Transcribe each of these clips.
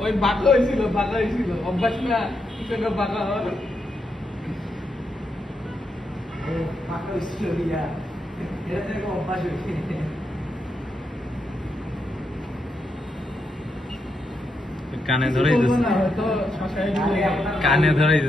ওই বাঁকা হয়েছিল বাঁকা হয়েছিল। অভ্যাস না পিছনে বাঁকা হওয়ার। পাকা হয়েছিল ইয়া। এটা থেকে অভ্যাস হয়েছে। কানে ধরেই না, হয়তো শ্মশানে ঢুকে আপনার- কানে ধরেই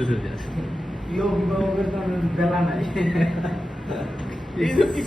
কি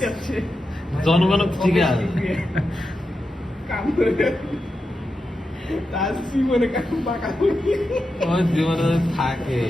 জনগণ ঠিক আছে। কাম করে তার জীবনে কাম বাঁকা হয়নি। জীবনে থাকে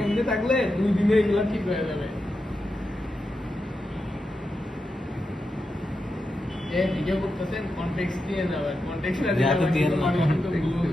এমনি থাকলে দুই দিনে এগুলো ঠিক হয়ে যাবে মানে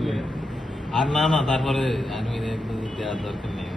হয়ে। আর না না তারপরে আমি দেওয়ার দরকার নেই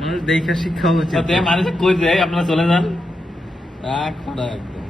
মানুষ দেখা শিক্ষা সাথে মানুষ কই যায় আপনারা চলে যান এক ফোটা একদম।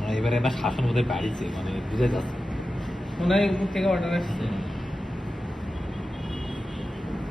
মানে এবারে একটা শাসন বোধহয় বাড়িছে মানে বুঝে যাচ্ছে। মনে মুখ থেকে অর্ডার আসছে।